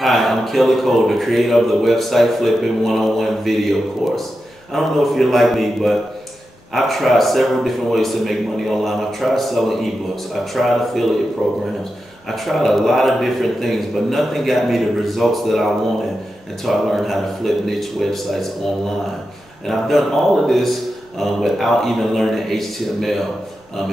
Hi, I'm Kelly Cole, the creator of the website flipping one-on-one video course. I don't know if you're like me, but I've tried several different ways to make money online. I've tried selling ebooks. I've tried affiliate programs. I tried a lot of different things, but nothing got me the results that I wanted until I learned how to flip niche websites online. And I've done all of this um, without even learning HTML. Um,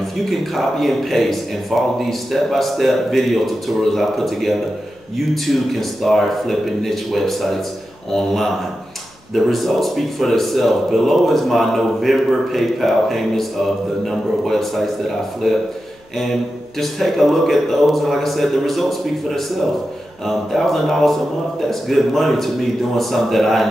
if you can copy and paste and follow these step-by-step -step video tutorials I put together, you too can start flipping niche websites online. The results speak for themselves. Below is my November PayPal payments of the number of websites that I flipped. And just take a look at those. And like I said, the results speak for themselves. Um, $1,000 a month, that's good money to me doing something that I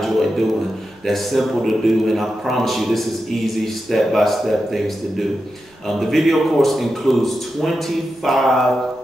enjoy doing. That's simple to do. And I promise you, this is easy step-by-step -step things to do. Um, the video course includes 25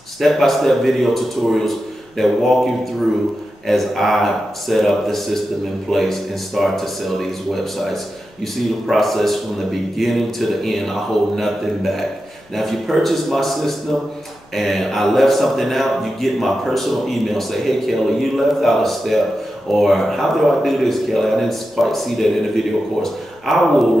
step-by-step video tutorials that walk you through as I set up the system in place and start to sell these websites. You see the process from the beginning to the end. I hold nothing back. Now, if you purchase my system and I left something out, you get my personal email. Say, hey, Kelly, you left out a step. Or how do I do this, Kelly? I didn't quite see that in the video course. I will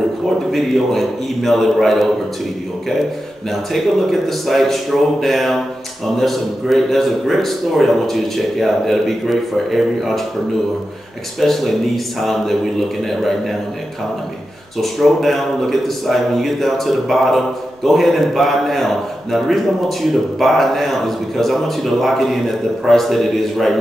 record the video and email it right over to you, okay? Now take a look at the site, stroll down. Um, there's some great, there's a great story I want you to check out that'll be great for every entrepreneur, especially in these times that we're looking at right now in the economy. So scroll down, look at the site. When you get down to the bottom, go ahead and buy now. Now the reason I want you to buy now is because I want you to lock it in at the price that it is right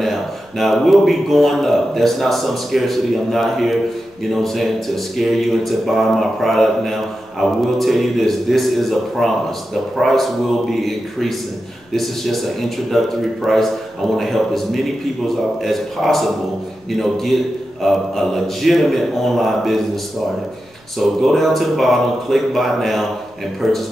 now. Now it will be going up. That's not some scarcity. I'm not here you know what I'm saying, to scare you into buying my product now. I will tell you this, this is a promise. The price will be increasing. This is just an introductory price. I want to help as many people as, as possible, you know, get a, legitimate online business started. So go down to the bottom, click buy now, and purchase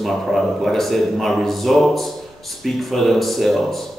my product. Like I said, my results speak for themselves.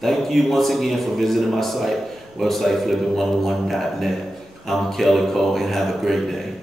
Thank you once again for visiting my site, website flipping101.net. I'm Kelly Cole, and have a great day.